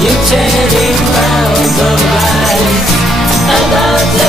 You shedding rounds of light About the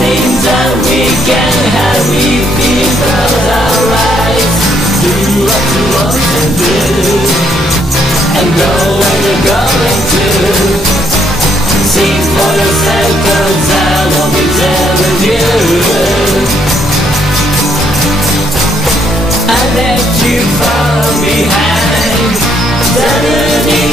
things that we can have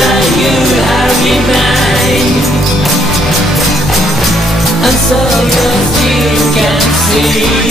as you have mine And so yours you can see.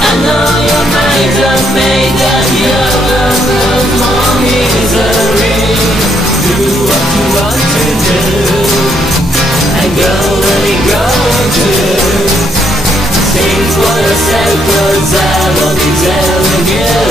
I know your mind's are made that you're the more misery. Do what you want to do. And go where you're going to. Sing for yourself cause I won't be with you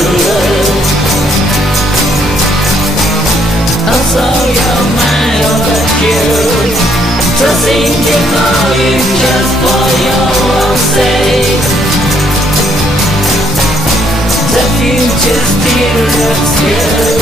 you Just thinking more you just for your own sake The future still looks good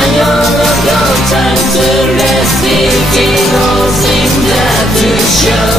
And you're not no time to rest Thinking all things that to show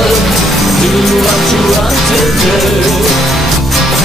Do what you want to do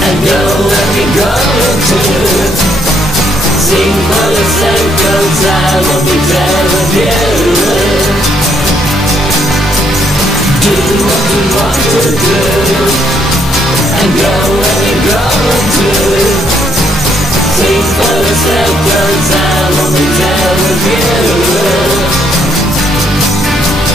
And go where you're going to Sing for yourself cause I will be there what you want to do And go you're going